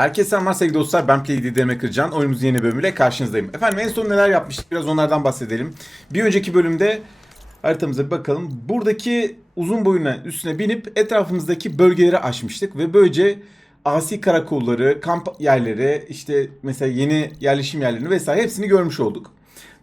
Herkese selamlar sevgili dostlar. Ben Play Demek Kırcan. Oyunumuzun yeni bölümüyle karşınızdayım. Efendim en son neler yapmıştık? Biraz onlardan bahsedelim. Bir önceki bölümde haritamıza bir bakalım. Buradaki uzun boyuna üstüne binip etrafımızdaki bölgeleri aşmıştık ve böylece asi karakolları, kamp yerleri, işte mesela yeni yerleşim yerlerini vesaire hepsini görmüş olduk.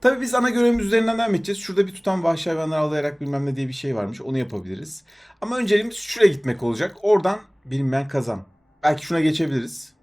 Tabii biz ana görevimiz üzerinden devam edeceğiz. Şurada bir tutan vahşi hayvanları avlayarak bilmem ne diye bir şey varmış. Onu yapabiliriz. Ama önceliğimiz şuraya gitmek olacak. Oradan bilinmeyen kazan. Belki şuna geçebiliriz.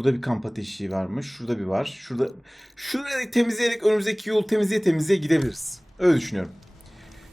Burada bir kamp ateşi varmış. Şurada bir var. Şurada şurayı temizleyerek önümüzdeki yol temizleye temizleye gidebiliriz. Öyle düşünüyorum.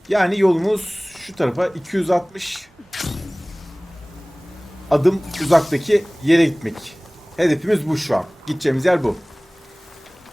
Yani yolumuz şu tarafa 260 adım uzaktaki yere gitmek. Hedefimiz bu şu an. Gideceğimiz yer bu.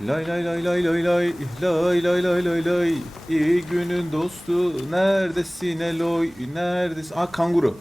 Lay lay lay lay lay lay lay lay lay lay lay İyi günün dostu neredesin Eloy neredesin? Aa kanguru.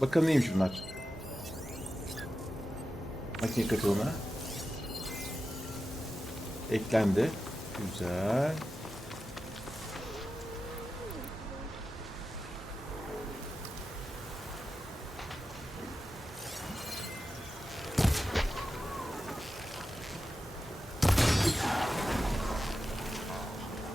Bakalım neymiş bunlar. Makine katılımı. Eklendi. Güzel.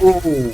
Oo.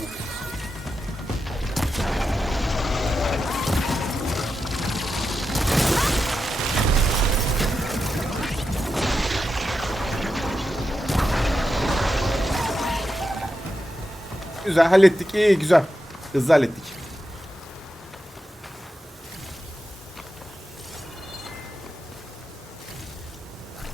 Güzel hallettik. İyi güzel. Hızlı hallettik.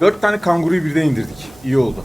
Dört tane kanguruyu birden indirdik. İyi oldu.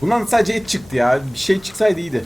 Bundan sadece et çıktı ya. Bir şey çıksaydı iyiydi.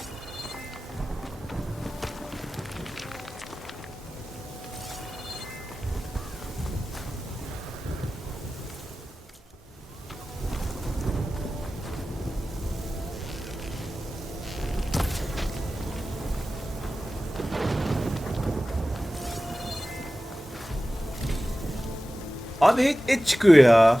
Abi et, et çıkıyor ya.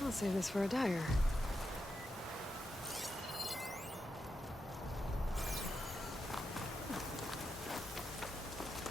I'll save this for a dyer.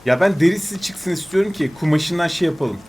Ya ben derisi çıksın istiyorum ki kumaşından şey yapalım.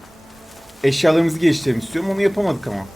Eşyalarımızı geliştirelim istiyorum. Onu yapamadık ama.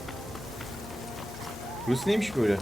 Burası neymiş böyle?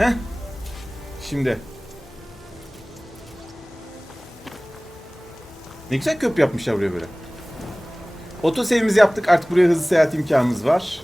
Heh. Şimdi. Ne güzel köprü yapmışlar buraya böyle. Otosevimizi yaptık. Artık buraya hızlı seyahat imkanımız var.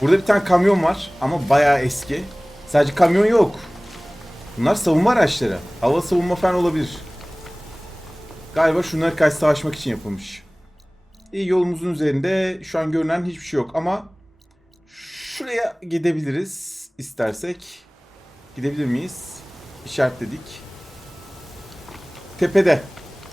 Burada bir tane kamyon var ama bayağı eski. Sadece kamyon yok. Bunlar savunma araçları. Hava savunma falan olabilir. Galiba şunlara karşı savaşmak için yapılmış. Yolumuzun üzerinde şu an görünen hiçbir şey yok ama şuraya gidebiliriz istersek. Gidebilir miyiz? İşaretledik. Tepede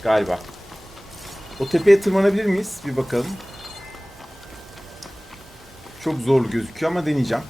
galiba. O tepeye tırmanabilir miyiz? Bir bakalım. Çok zorlu gözüküyor ama deneyeceğim.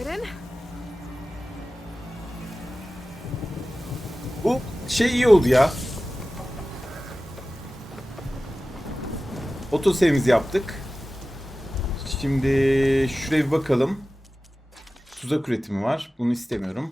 İn. Bu şey iyi oldu ya. Otosevimizi yaptık. Şimdi şuraya bir bakalım. Tuzak üretimi var. Bunu istemiyorum.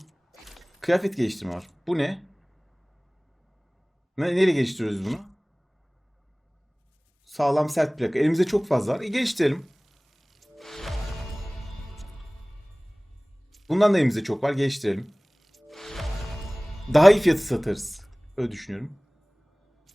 Kıyafet geliştirme var. Bu ne? Ne, neyle geliştiriyoruz bunu? Sağlam sert plaka. Elimizde çok fazla var. E, geliştirelim. Bundan da elimizde çok var. Geliştirelim. Daha iyi fiyatı satarız. Öyle düşünüyorum.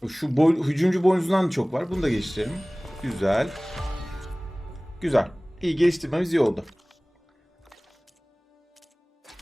Şu boy, hücumcu boynuzundan da çok var. Bunu da geliştirelim. Güzel. Güzel. İyi geliştirmemiz iyi oldu.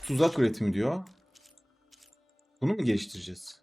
Tuzak üretimi diyor. Bunu mu geliştireceğiz?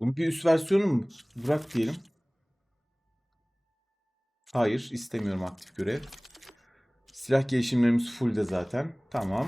Bunun bir üst versiyonu mu? Bırak diyelim. Hayır, istemiyorum aktif görev. Silah gelişimlerimiz full de zaten. Tamam.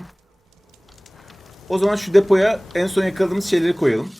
O zaman şu depoya en son yakaladığımız şeyleri koyalım.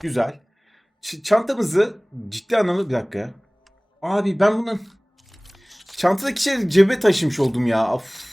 Güzel. Ç- çantamızı ciddi anlamda bir dakika. Abi ben bunun çantadaki şeyleri cebe taşımış oldum ya. Of.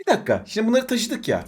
Bir dakika. Şimdi bunları taşıdık ya.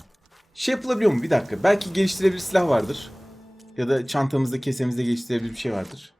Şey yapılabiliyor mu? Bir dakika. Belki geliştirebilir silah vardır. Ya da çantamızda kesemizde geliştirebilir bir şey vardır.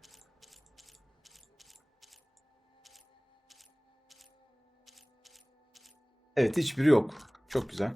Evet hiçbiri yok. Çok güzel.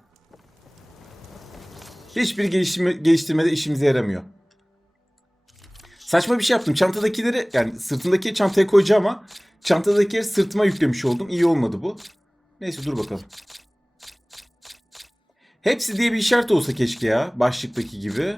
Hiçbir geliştirme, geliştirmede işimize yaramıyor. Saçma bir şey yaptım. Çantadakileri yani sırtımdaki çantaya koyacağım ama çantadakileri sırtıma yüklemiş oldum. İyi olmadı bu. Neyse dur bakalım. Hepsi diye bir işaret olsa keşke ya. Başlıktaki gibi.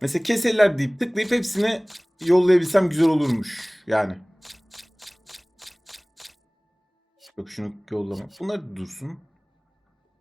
Mesela keserler deyip tıklayıp hepsini yollayabilsem güzel olurmuş. Yani. Yok şunu yollama. Bunlar dursun.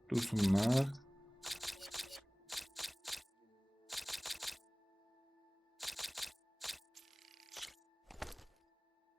Dursun bunlar.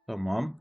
Tamam.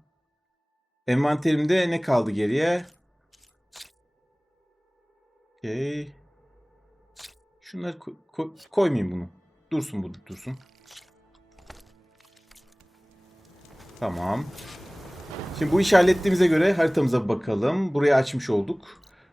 Envanterimde ne kaldı geriye? Okey. Şunları ko- ko- koymayayım bunu. Dursun bu dursun. Tamam. Şimdi bu işi hallettiğimize göre haritamıza bakalım. Burayı açmış olduk.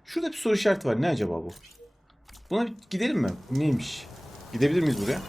Şurada bir soru işareti var. Ne acaba bu? Buna gidelim mi? Neymiş? Gidebilir miyiz buraya?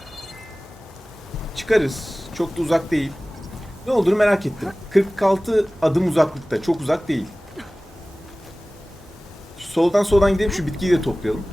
Çıkarız. Çok da uzak değil. Ne olduğunu merak ettim. 46 adım uzaklıkta. Çok uzak değil. Soldan soldan gidelim. Şu bitkiyi de toplayalım.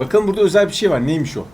Bakalım burada özel bir şey var. Neymiş o?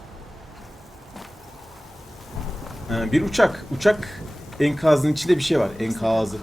Ee, bir uçak. Uçak enkazının içinde bir şey var. Enkazı.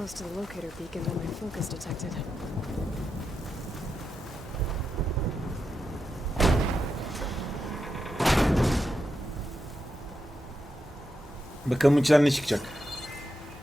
Bakalım içinden ne çıkacak.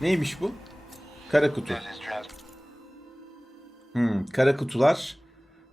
Neymiş bu? Kara kutu. Hmm, kara kutular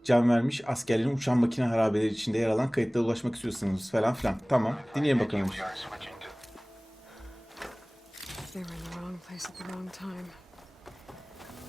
can vermiş askerlerin uçan makine harabeleri içinde yer alan kayıtlara ulaşmak istiyorsunuz falan filan. Tamam. Dinleyelim bakalım.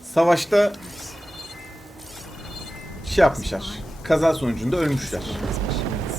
Savaşta şey yapmışlar. Kaza sonucunda ölmüşler.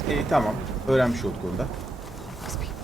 İyi tamam. Öğrenmiş olduk onu da.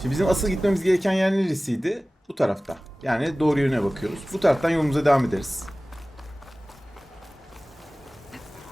Şimdi bizim asıl gitmemiz gereken yer neresiydi? Bu tarafta. Yani doğru yöne bakıyoruz. Bu taraftan yolumuza devam ederiz.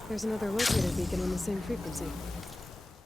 There's another locator beacon on the same frequency.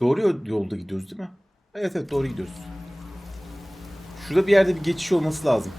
Doğru yol- yolda gidiyoruz değil mi? Evet evet doğru gidiyoruz. Şurada bir yerde bir geçiş olması lazım.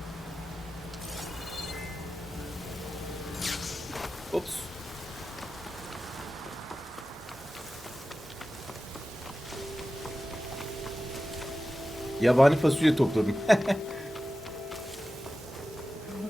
Ops. Yabani fasulye topladım.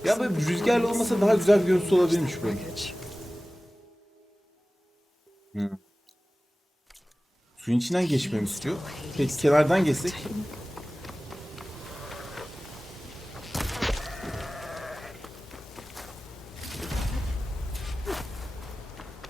ya böyle rüzgarlı olmasa daha güzel bir görüntüsü olabilirmiş bu. Suyun içinden geçmemi istiyor. Peki kenardan geçsek.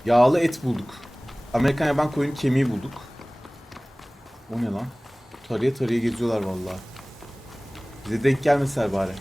Yağlı et bulduk. Amerikan yaban koyun kemiği bulduk. O ne lan? Tarıya tarıya geziyorlar vallahi. Bize denk gelmeseler bari.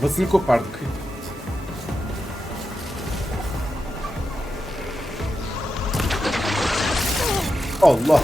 Kafasını kopardık. Allah.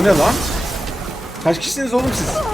O ne lan? Kaç kişisiniz oğlum siz?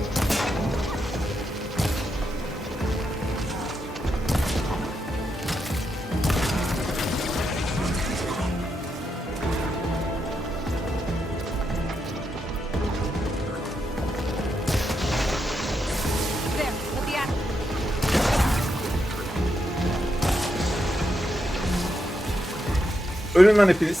Ölün lan hepiniz.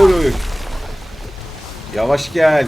Oy oy. Yavaş gel.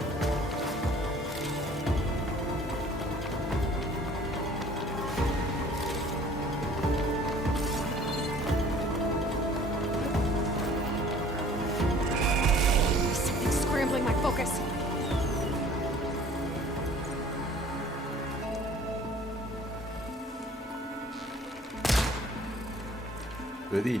Böyle değil.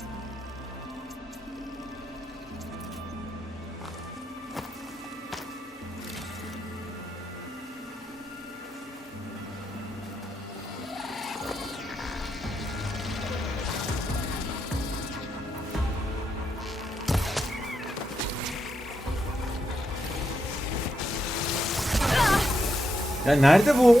Ya nerede bu?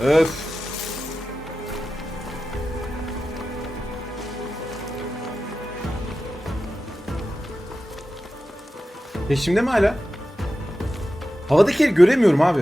Öf. Peşimde mi hala? Havadaki yeri göremiyorum abi.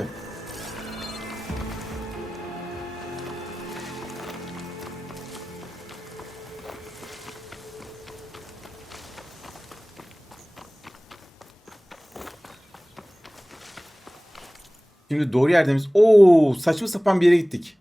Şimdi doğru yerde miyiz? Oo, saçma sapan bir yere gittik.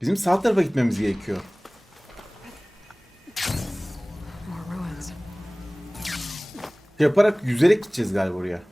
Bizim sağ tarafa gitmemiz gerekiyor. Yaparak yüzerek gideceğiz galiba oraya.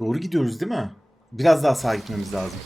Doğru gidiyoruz değil mi? Biraz daha sağa gitmemiz lazım.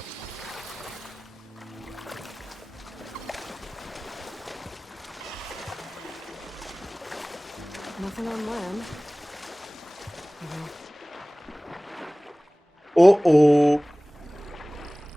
Nothing on. O o.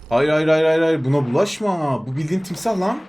Hayır hayır hayır hayır hayır buna bulaşma. Bu bildiğin timsah lan.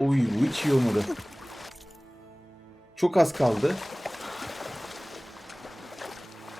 Oy bu hiç iyi olmadı. Çok az kaldı.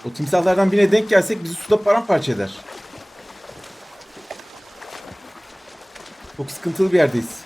O timsahlardan birine denk gelsek bizi suda paramparça eder. Çok sıkıntılı bir yerdeyiz.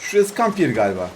Şurası kamp yeri galiba.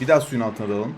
Bir daha suyun altına dalalım.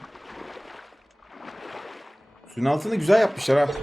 Suyun altını güzel yapmışlar ha.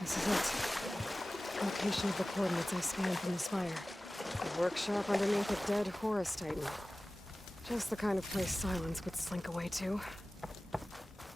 This is it. Location of the coordinates I scanned from this fire. A workshop underneath a dead Horus Titan. Just the kind of place Silence would slink away to.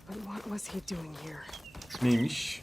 But what was he doing here? Neymiş?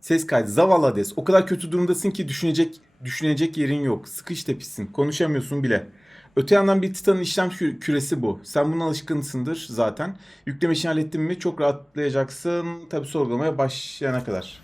Ses kaydı. Zavallı Hades. O kadar kötü durumdasın ki düşünecek düşünecek yerin yok. Sıkış tepisin. Konuşamıyorsun bile. Öte yandan bir Titan'ın işlem kü- küresi bu. Sen buna alışkınsındır zaten. Yükleme işini hallettin mi çok rahatlayacaksın. Tabi sorgulamaya başlayana kadar.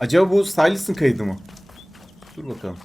Acaba bu Silas'ın kaydı mı? Dur bakalım.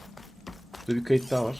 Burada bir kayıt daha var.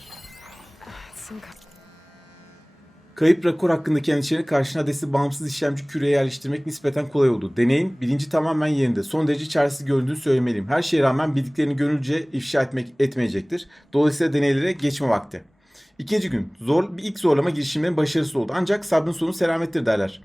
Kayıp rakor hakkındaki endişeleri karşına Hades'i bağımsız işlemci küreye yerleştirmek nispeten kolay oldu. Deneyin bilinci tamamen yerinde. Son derece çaresiz göründüğünü söylemeliyim. Her şeye rağmen bildiklerini gönülce ifşa etmek etmeyecektir. Dolayısıyla deneylere geçme vakti. İkinci gün. Zor, bir ilk zorlama girişimlerin başarısız oldu. Ancak sabrın sonu selamettir derler.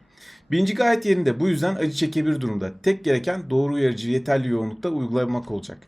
Birinci gayet yerinde. Bu yüzden acı çekebilir durumda. Tek gereken doğru uyarıcıyı yeterli yoğunlukta uygulamak olacak.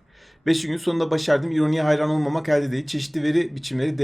Beşinci gün sonunda başardım. İroniye hayran olmamak elde değil. Çeşitli veri biçimleri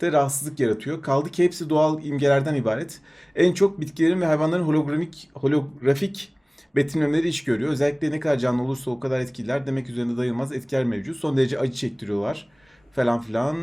denekte rahatsızlık yaratıyor. Kaldı ki hepsi doğal imgelerden ibaret. En çok bitkilerin ve hayvanların hologramik, holografik betimlemeleri iş görüyor. Özellikle ne kadar canlı olursa o kadar etkililer. Demek üzerinde dayanılmaz etkiler mevcut. Son derece acı çektiriyorlar falan filan.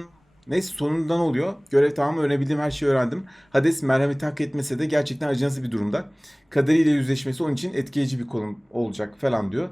Neyse sonunda ne oluyor? Görev tamamı öğrenebildiğim her şeyi öğrendim. Hades merhameti hak etmese de gerçekten acınası bir durumda. Kaderiyle yüzleşmesi onun için etkileyici bir konu olacak falan diyor.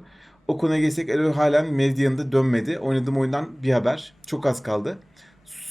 O konuya gelsek Eloy halen Meridian'da dönmedi. Oynadığım oyundan bir haber. Çok az kaldı.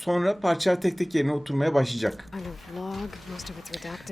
Sonra parçalar tek tek yerine oturmaya başlayacak.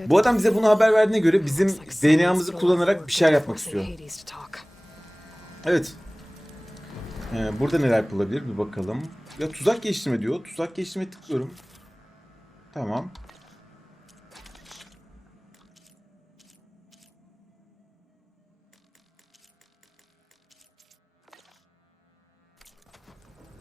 Bu adam bize bunu haber verdiğine göre bizim DNA'mızı kullanarak bir şeyler yapmak istiyor. Evet. Ee, burada neler yapılabilir bir bakalım. Ya tuzak geliştirme diyor. Tuzak geliştirme tıklıyorum. Tamam.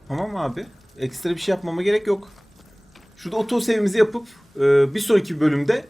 Tamam abi. Ekstra bir şey yapmama gerek yok. Şurada oto sevimizi yapıp e, bir sonraki bölümde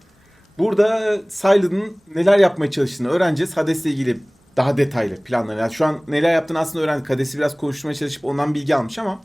burada Silent'ın neler yapmaya çalıştığını öğreneceğiz. Hades'le ilgili daha detaylı planları. Yani şu an neler yaptığını aslında öğrendik. Hades'i biraz konuşmaya çalışıp ondan bilgi almış ama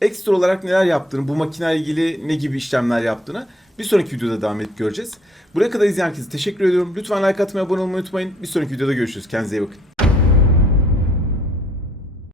ekstra olarak neler yaptığını, bu makineyle ilgili ne gibi işlemler yaptığını bir sonraki videoda devam edip göreceğiz. Buraya kadar izleyen herkese teşekkür ediyorum. Lütfen like atmayı, abone olmayı unutmayın. Bir sonraki videoda görüşürüz. Kendinize iyi bakın.